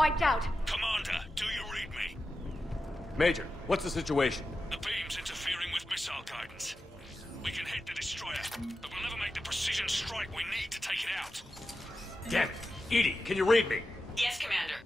wiped out. Commander, do you read me? Major, what's the situation? The beam's interfering with missile guidance. We can hit the destroyer, but we'll never make the precision strike we need to take it out. Damn it! EDI, can you read me? Yes, Commander.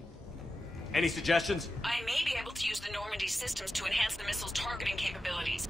Any suggestions? I may be able to use the Normandy systems to enhance the missile's targeting capabilities.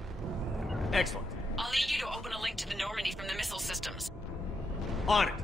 Excellent. I'll need you to open a link to the Normandy from the missile systems. On it.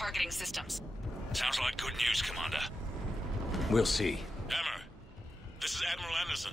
Targeting systems. Sounds like good news, Commander. We'll see. Hammer, this is Admiral Anderson.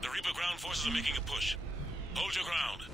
The Reaper ground forces are making a push. Hold your ground.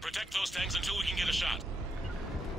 Protect those tanks until we can get a shot.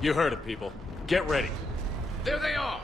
You heard it, people. Get ready. There they are!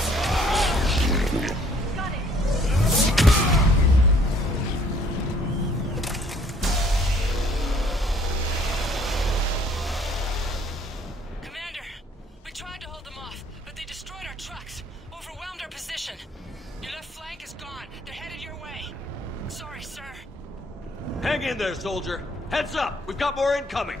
Hang in there, soldier. Heads up! We've got more incoming!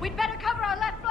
We'd better cover our left flank.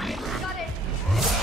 Got it.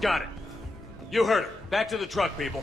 Got it. You heard it. Back to the truck, people.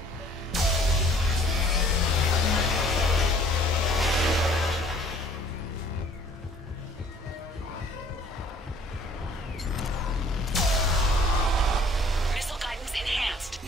Missile guidance enhanced.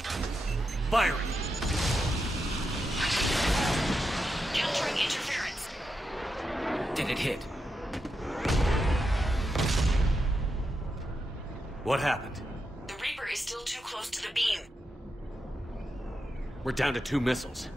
Firing. We're down to two missiles.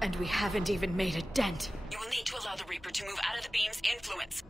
And we haven't even made a dent. You will need to allow the Reaper to move out of the beam's influence.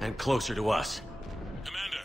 And closer to us. Commander,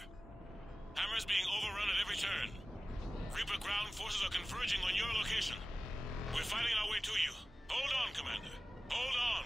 Hammer's being overrun at every turn. Reaper ground forces are converging on your location. We're fighting our way to you. Hold on, Commander. Hold on.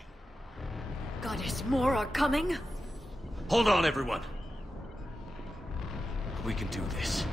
Goddess, more are coming? Hold on, everyone. We can do this.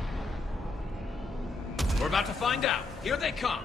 We're about to find out. Here they come.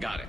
Got it.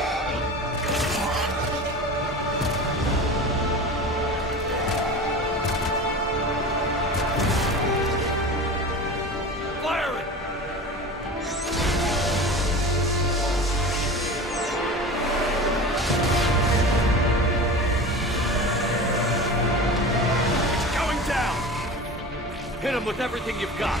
Hit him with everything you've got.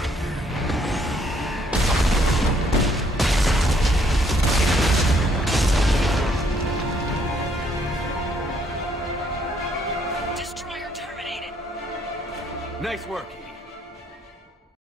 Destroyer terminated. Nice work,